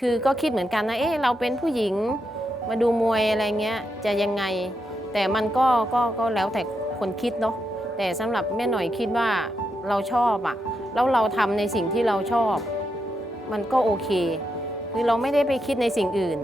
คือก็คิดเหมือนกันนะเอ๊ะเราเป็นผู้หญิงมาดูมวยอะไรเงี้ยจะยังไง แต่มันก็ก็ก็แล้วแต่คนคิดเนาะแต่สำหรับแม่หน่อยคิดว่าเราชอบอะแล้วเราทำในสิ่งที่เราชอบ มันก็โอเค คือเราไม่ได้ไปคิดในสิ่งอื่น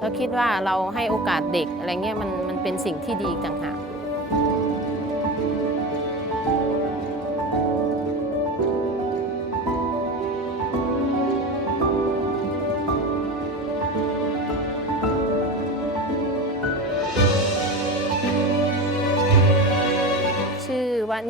เราคิดว่าเราให้โอกาสเด็กอะไรเงี้ยมันมันเป็นสิ่งที่ดีอีกต่างหาก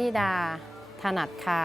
นิดา ถนัดค้า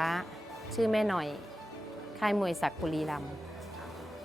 ชื่อแม่หน่อย ค่ายมวยศักดิ์บุรีรัมย์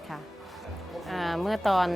ค่ะเมื่อตอน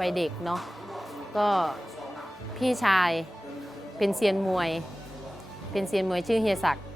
วัยเด็กเนาะก็พี่ชายเป็นเซียนมวย เป็นเซียนมวยชื่อเฮียศักดิ์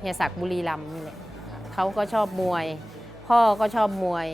เฮียศักดิ์บุรีรัมย์นี่แหละเขาก็ชอบมวย พ่อก็ชอบมวย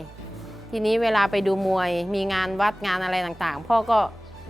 ทีนี้เวลาไปดูมวย มีงานวัดงานอะไรต่างๆ พ่อก็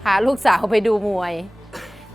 พาลูกสาวไปดูมวย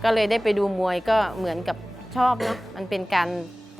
ก็เลยได้ไปดูมวยก็เหมือนกับ ชอบเนาะมันเป็นการ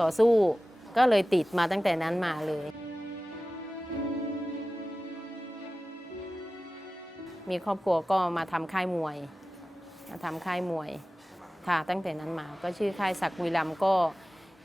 ต่อสู้ก็เลยติดมาตั้งแต่นั้นมาเลย มีครอบครัวก็มาทำค่ายมวย มาทำค่ายมวยค่ะตั้งแต่นั้นมาก็ชื่อค่ายศักดิ์วิลัมก็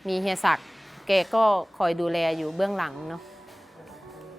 มีเฮียศักดิ์แกก็คอยดูแลอยู่เบื้องหลังเนาะ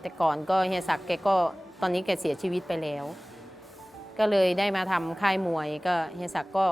แต่ก่อนก็เฮียศักดิ์แกก็ตอนนี้แกเสียชีวิตไปแล้ว ก็เลยได้มาทำค่ายมวยก็เฮียศักดิ์ก็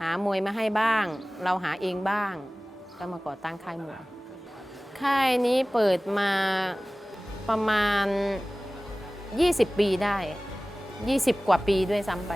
หามวยมาให้บ้าง เราหาเองบ้าง ก็มาก่อตั้งค่ายมวยค่ายนี้เปิดมาประมาณ 20 ปีได้ 20 กว่าปีด้วยซ้ำไป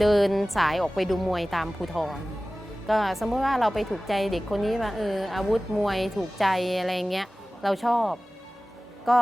เดินสายออกไปดูมวยตามภูทรก็สมมติว่าเราไปถูกใจเด็กคนนี้ว่าเอออาวุธมวยถูกใจอะไรเงี้ยเราชอบ ก็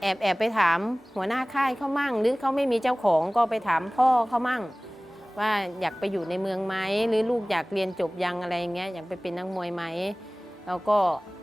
แอบแอบไปถามหัวหน้าค่ายเขามั่ง หรือเขาไม่มีเจ้าของก็ไปถามพ่อเขามั่ง ว่าอยากไปอยู่ในเมืองไหมหรือลูกอยากเรียนจบยังอะไรเงี้ยอยากไปเป็นนักมวยไหมแล้วก็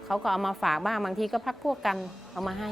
เขาก็เอามาฝากบ้างบางทีก็พักพวกกันเอามาให้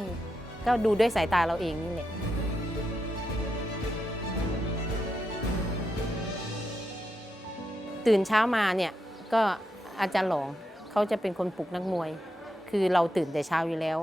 ก็ดูด้วยสายตาเราเองนี่แหละตื่นเช้ามาเนี่ยก็อาจารย์หลองเขาจะเป็นคนปลุกนักมวย คือเราตื่นแต่เช้าอยู่แล้ว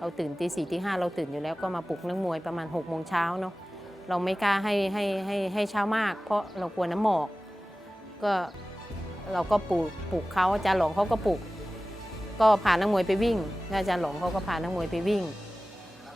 เราตื่นตีสี่ตีห้าเราตื่นอยู่แล้วก็มาปลุกนักมวยประมาณ6กโมงเช้าเนาะเราไม่กล้าให้ให้ให้ให้เช้ามาก เพราะเรากลัวน้ำหมอก ก็เราก็ปลุกปลุกเขาอาจารย์หลงเขาก็ปลุกก็พานักมวยไปวิ่งอาจารย์หลงเขาก็พานักมวยไปวิ่ง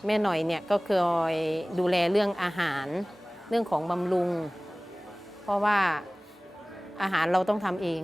แม่หน่อยเนี่ยก็เคยดูแลเรื่องอาหารเรื่องของบำรุง เพราะว่าอาหารเราต้องทำเอง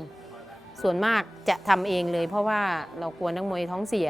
ส่วนมากจะทำเองเลย เพราะว่าเรากลัวนักมวยท้องเสีย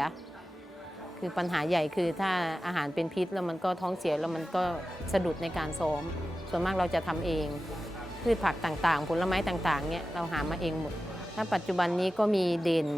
คือปัญหาใหญ่คือถ้าอาหารเป็นพิษแล้วมันก็ท้องเสียแล้วมันก็สะดุดในการซ้อม ส่วนมากเราจะทำเอง พืชผักต่างๆ ผลไม้ต่างๆเนี่ยเราหามาเองหมด ถ้าปัจจุบันนี้ก็มีเด่น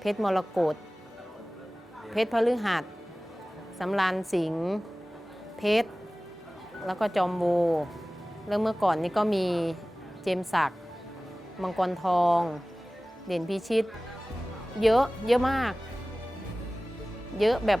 เพชรมรกตเพชรพฤหัสสำรานสิงห์เพชร แล้วก็จอมโบแล้วเมื่อก่อนนี้ก็มีเจมสักมังกรทอง เด่นพิชิต เยอะเยอะมาก เยอะแบบ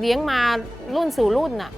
เลี้ยงมารุ่นสู่รุ่นน่ะ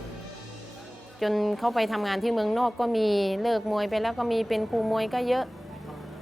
จนเขาไปทำงานที่เมืองนอกก็มีเลิกมวยไปแล้วก็มีเป็นครูมวยก็เยอะ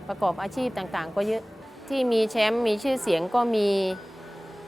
ประกอบอาชีพต่างๆ ก็เยอะที่มีแชมป์มีชื่อเสียงก็มี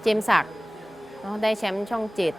เจมสักได้แชมป์ช่องเจ็ด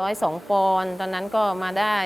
ร้อยสองปอนตอนนั้นก็มาได้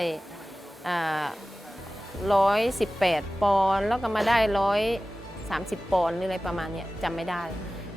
ร้อยสิบแปดปอนแล้วก็มาได้ร้อยสามสิบปอนหรืออะไรประมาณนี้จำไม่ได้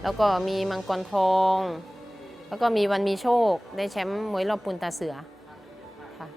แล้วก็มีมังกรทอง แล้วก็มีวันมีโชคได้แชมป์มวยรอบปุนตาเสือค่ะ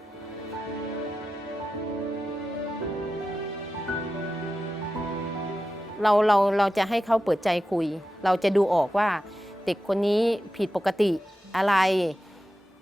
เราเราเราจะให้เขาเปิดใจคุย เราจะดูออกว่าเด็กคนนี้ผิดปกติอะไร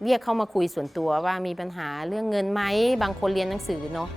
เรียกเข้ามาคุยส่วนตัวว่ามีปัญหาเรื่องเงินไหมบางคนเรียนหนังสือเนาะ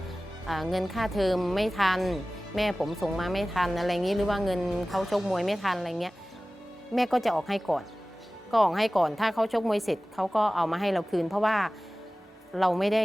อ่าเงินค่าเทอมไม่ทัน แม่ผมส่งมาไม่ทันอะไรอย่างนี้หรือว่าเงินเขาชกมวยไม่ทันอะไรเงี้ยแม่ก็จะออกให้ก่อน ก็ออกให้ก่อน ถ้าเขาชกมวยเสร็จเขาก็เอามาให้เราคืน เพราะว่าเราไม่ได้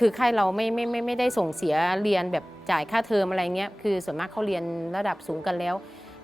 คือค่ายเราไม่ไม่ไม่ไม่ได้ส่งเสียเรียนแบบจ่ายค่าเทอมอะไรเงี้ยคือส่วนมากเขาเรียนระดับสูงกันแล้ว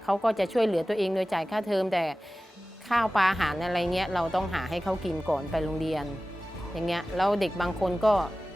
เขาก็จะช่วยเหลือตัวเองโดยจ่ายค่าเทอมแต่ข้าวปลาอาหารอะไรเงี้ยเราต้องหาให้เขากินก่อนไปโรงเรียน อย่างเงี้ยแล้วเด็กบางคนก็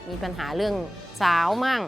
มีปัญหาเรื่องสาวมั่ง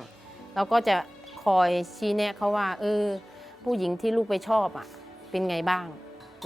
เราก็จะคอยชี้แนะเขาว่าเออผู้หญิงที่ลูกไปชอบอะเป็นไงบ้าง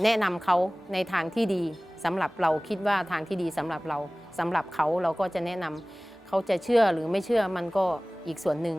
แนะนำเขาในทางที่ดีสำหรับเราคิดว่าทางที่ดีสำหรับเราสำหรับเขาเราก็จะแนะนำเขาจะเชื่อหรือไม่เชื่อมันก็อีกส่วนหนึ่ง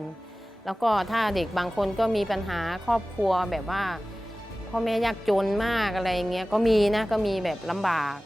แล้วก็ถ้าเด็กบางคนก็มีปัญหาครอบครัวแบบว่า พ่อแม่ยากจนมากอะไรเงี้ยก็มีนะก็มีแบบลำบาก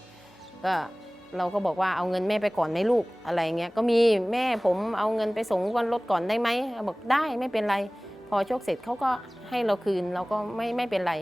ก็เราก็บอกว่าเอาเงินแม่ไปก่อนไหมลูกอะไรเงี้ยก็มีแม่ผมเอาเงินไปส่งวันรถก่อนได้ไหมบอกได้ไม่เป็นไร พอโชคเสร็จเขาก็ให้เราคืนเราก็ไม่ไม่เป็นไร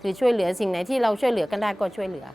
คือช่วยเหลือสิ่งไหนที่เราช่วยเหลือกันได้ก็ช่วยเหลือ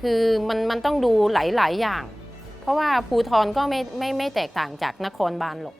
คือมันมันต้องดูหลาย ๆ อย่าง เพราะว่าภูทรก็ไม่ไม่ไม่แตกต่างจากนครบาลหรอก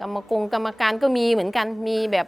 กรรมกรกรรมการก็มีเหมือนกัน มีแบบ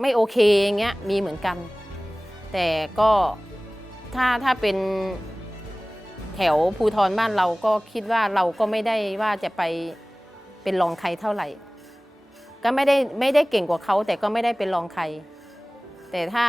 ไม่โอเคอย่างเงี้ยมีเหมือนกัน แต่ก็ถ้าถ้าเป็นแถวภูทรบ้านเราก็คิดว่าเราก็ไม่ได้ว่าจะไปเป็นรองใครเท่าไหร่ ก็ไม่ได้ไม่ได้เก่งกว่าเขาแต่ก็ไม่ได้เป็นรองใคร แต่ถ้า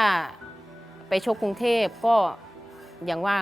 ไปชกกรุงเทพก็อย่างว่า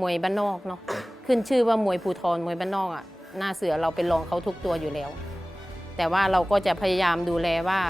มวยบ้านนอกเนาะขึ้นชื่อว่ามวยภูทรมวยบ้านนอกอะหน้าเสือเราเป็นรองเขาทุกตัวอยู่แล้ว แต่ว่าเราก็จะพยายามดูแลว่า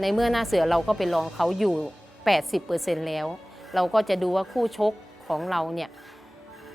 ในเมื่อหน้าเสือเราก็เป็นรองเขาอยู่ 80%แล้ว เราก็จะดูว่าคู่ชกของเราเนี่ย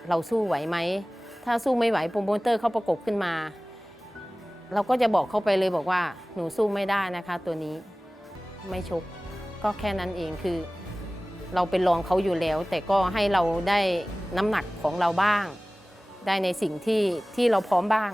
เราสู้ไหวไหม ถ้าสู้ไม่ไหวโปรโมเตอร์เขาประกบขึ้นมา เราก็จะบอกเขาไปเลยบอกว่าหนูสู้ไม่ได้นะคะตัวนี้ไม่ชกก็แค่นั้นเองคือ เราเป็นรองเขาอยู่แล้ว แต่ก็ให้เราได้น้ำหนักของเราบ้าง ได้ในสิ่งที่ที่เราพร้อมบ้าง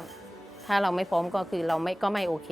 ถ้าเราไม่พร้อมก็คือเราไม่ก็ไม่โอเค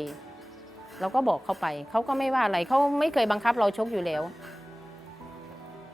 เราก็บอกเขาไป เขาก็ไม่ว่าอะไรเขาไม่เคยบังคับเราชกอยู่แล้ว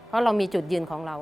เพราะเรามีจุดยืนของเรา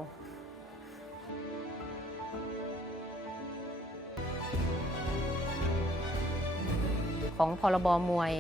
ของพรบมวย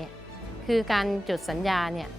คือการจดสัญญาเนี่ย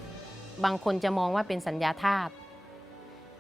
บางคนจะมองว่าเป็นสัญญาทาส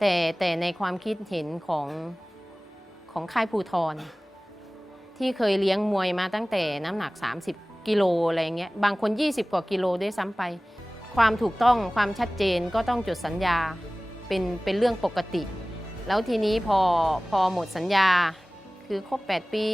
แต่แต่ในความคิดเห็นของของค่ายภูทรที่เคยเลี้ยงมวยมาตั้งแต่น้ำหนัก 30 กิโลอะไรเงี้ยบางคน 20 กว่ากิโลด้วยซ้ำไป ความถูกต้องความชัดเจนก็ต้องจดสัญญาเป็นเป็นเรื่องปกติ แล้วทีนี้พอพอหมดสัญญาคือครบ 8 ปี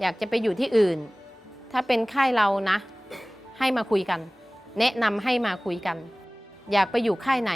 อยากจะไปอยู่ที่อื่น ถ้าเป็นค่ายเรานะ ให้มาคุยกัน แนะนำให้มาคุยกัน อยากไปอยู่ค่ายไหน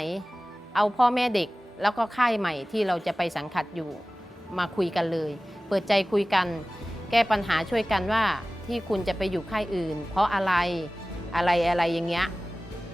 เอาพ่อแม่เด็กแล้วก็ค่ายใหม่ที่เราจะไปสังกัดอยู่มาคุยกันเลย เปิดใจคุยกัน แก้ปัญหาช่วยกันว่าที่คุณจะไปอยู่ค่ายอื่น เพราะอะไรอะไรอะไรอย่างเงี้ย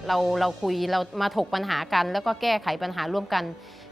เราเราคุยเรามาถกปัญหากัน แล้วก็แก้ไขปัญหาร่วมกัน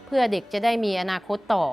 เพื่อเด็กจะได้มีอนาคตต่อ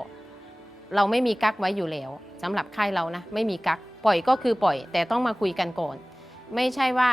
เราไม่มีกักไว้อยู่แล้วสำหรับค่ายเรานะไม่มีกักปล่อยก็คือปล่อย แต่ต้องมาคุยกันก่อน ไม่ใช่ว่า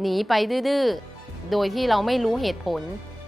หนีไปดื้อๆ โดยที่เราไม่รู้เหตุผล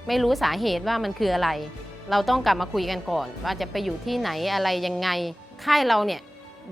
ไม่รู้สาเหตุว่ามันคืออะไร เราต้องกลับมาคุยกันก่อน ว่าจะไปอยู่ที่ไหนอะไรยังไง ค่ายเราเนี่ย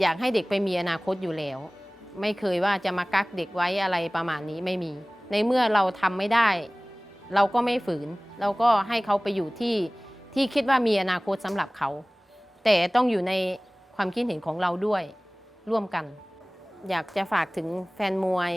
อยากให้เด็กไปมีอนาคตอยู่แล้ว ไม่เคยว่าจะมากักเด็กไว้อะไรประมาณนี้ไม่มี ในเมื่อเราทำไม่ได้ เราก็ไม่ฝืน เราก็ให้เขาไปอยู่ที่ที่คิดว่ามีอนาคตสำหรับเขา แต่ต้องอยู่ในความคิดเห็นของเราด้วยร่วมกัน อยากจะฝากถึงแฟนมวย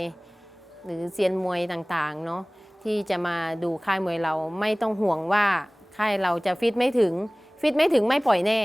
หรือเซียนมวยต่างๆเนาะที่จะมาดูค่ายมวยเราไม่ต้องห่วงว่าค่ายเราจะฟิตไม่ถึง ฟิตไม่ถึงไม่ปล่อยแน่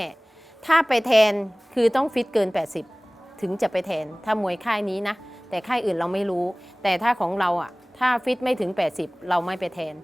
ถ้าไปแทนคือต้องฟิตเกิน 80 ถึงจะไปแทน ถ้ามวยค่ายนี้นะ แต่ค่ายอื่นเราไม่รู้ แต่ถ้าของเราอะถ้าฟิตไม่ถึง 80 เราไม่ไปแทน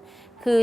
คือ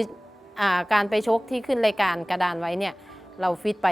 อการไปชกที่ขึ้นรายการกระดานไว้เนี่ยเราฟิตไป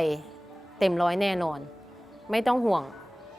เต็มร้อยแน่นอน ไม่ต้องห่วง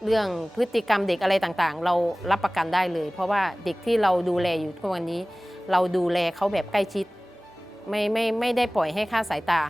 เรื่องพฤติกรรมเด็กอะไรต่างๆ เรารับประกันได้เลย เพราะว่าเด็กที่เราดูแลอยู่ทุกวันนี้ เราดูแลเขาแบบใกล้ชิด ไม่ไม่ไม่ได้ปล่อยให้ค่าสายตา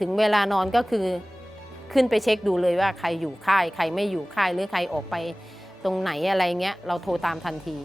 ถึงเวลานอนก็คือขึ้นไปเช็คดูเลยว่าใครอยู่ค่าย ใครไม่อยู่ค่ายหรือใครออกไปตรงไหนอะไรเงี้ยเราโทรตามทันที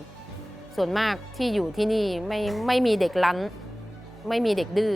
ส่วนมากที่อยู่ที่นี่ไม่ไม่มีเด็กลั้น ไม่มีเด็กดื้อ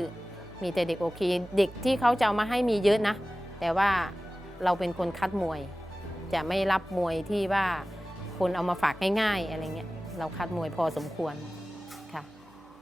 มีแต่เด็กโอเค เด็กที่เขาจะเอามาให้มีเยอะนะ แต่ว่าเราเป็นคนคัดมวย จะไม่รับมวยที่ว่าคนเอามาฝากง่ายๆอะไรเงี้ยเราคัดมวยพอสมควรค่ะ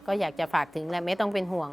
ก็อยากจะฝากถึงและไม่ต้องเป็นห่วง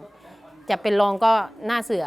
จะเป็นรองก็น่าเสือ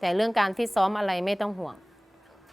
แต่เรื่องการฟิตซ้อมอะไรไม่ต้องห่วง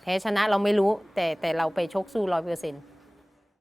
แพ้ชนะเราไม่รู้แต่แต่เราไปชกสู้ร้อยเปอร์เซ็นต์